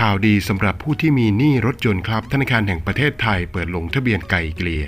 ข่าวดีสำหรับผู้ที่มีหนี้รถยนต์ครับ ธนาคารแห่งประเทศไทยเปิดลงทะเบียนไก่เกลี่ย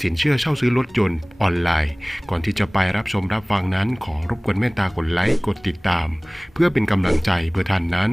สินเชื่อเช่าซื้อรถยนต์ออนไลน์ ก่อนที่จะไปรับชมรับฟังนั้น ขอรบกวนเมตตากดไลค์กดติดตาม เพื่อเป็นกำลังใจเพื่อท่านนั้น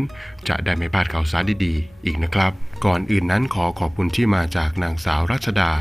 จะได้ไม่พลาดข่าวสารดีๆ อีกนะครับ ก่อนอื่นนั้นขอขอบคุณที่มาจากนางสาวรัชดา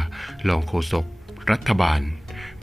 รองโฆษกรัฐบาล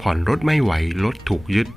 ผ่อนรถไม่ไหวรถถูกยึด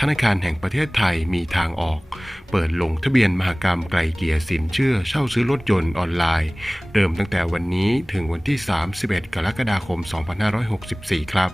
ธนาคารแห่งประเทศไทยมีทางออก เปิดลงทะเบียนมหกรรมไกลเกลี่ยสินเชื่อเช่าซื้อรถยนต์ออนไลน์ เริ่มตั้งแต่วันนี้ถึงวันที่ 31 กรกฎาคม 2564 ครับ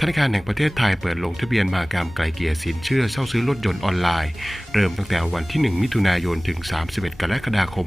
ธนาคารแห่งประเทศไทยเปิดลงทะเบียนมหกรรมไกลเกลี่ยสินเชื่อเช่าซื้อรถยนต์ออนไลน์ เริ่มตั้งแต่วันที่ 1 มิถุนายนถึง 31 กรกฎาคม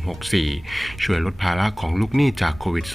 64 ช่วยลดภาระของลูกหนี้จากโควิด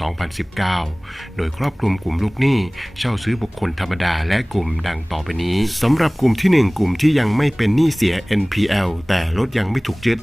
2019 โดยครอบคลุมกลุ่มลูกหนี้เช่าซื้อบุคคลธรรมดาและกลุ่มดังต่อไปนี้สำหรับกลุ่มที่ 1 กลุ่มที่ยังไม่เป็นหนี้เสีย NPL แต่รถยังไม่ถูกยึด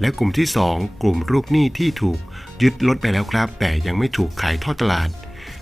และกลุ่มที่ 2 กลุ่มลูกหนี้ที่ถูกยึดรถไปแล้วครับ แต่ยังไม่ถูกขายทอดตลาด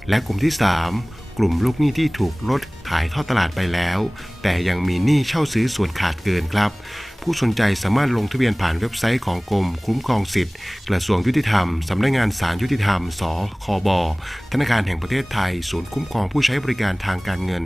และกลุ่มที่ 3 กลุ่มลูกหนี้ที่ถูกรถขายทอดตลาดไปแล้ว แต่ยังมีหนี้เช่าซื้อส่วนขาดเกินครับ ผู้สนใจสามารถลงทะเบียนผ่านเว็บไซต์ของกรมคุ้มครองสิทธิ์ กระทรวงยุติธรรม สำนักงานศาลยุติธรรม สคบ ธนาคารแห่งประเทศไทย ศูนย์คุ้มครองผู้ใช้บริการทางการเงิน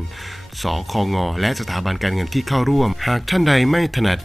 สคง และสถาบันการเงินที่เข้าร่วม หากท่านใดไม่ถนัด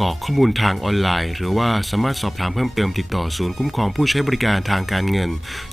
กรอกข้อมูลทางออนไลน์ หรือว่าสามารถสอบถามเพิ่มเติมติดต่อศูนย์คุ้มครองผู้ใช้บริการทางการเงิน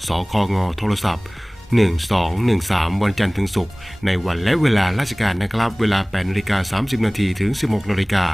สคง โทรศัพท์ 1213 วันจันทร์ถึงศุกร์ในวันและเวลาราชการนะครับ เวลา8นาฬิกา30 นาทีถึง 16นาฬิกา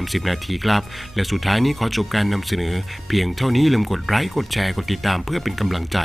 30 นาทีครับ และสุดท้ายนี้ขอจบการนำเสนอ เพียงเท่านี้ลืมกดไลค์กดแชร์กดติดตามเพื่อเป็นกำลังใจ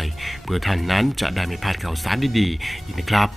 เพื่อท่านนั้นจะได้ไม่พลาดข่าวสารดีๆอีกนะครับ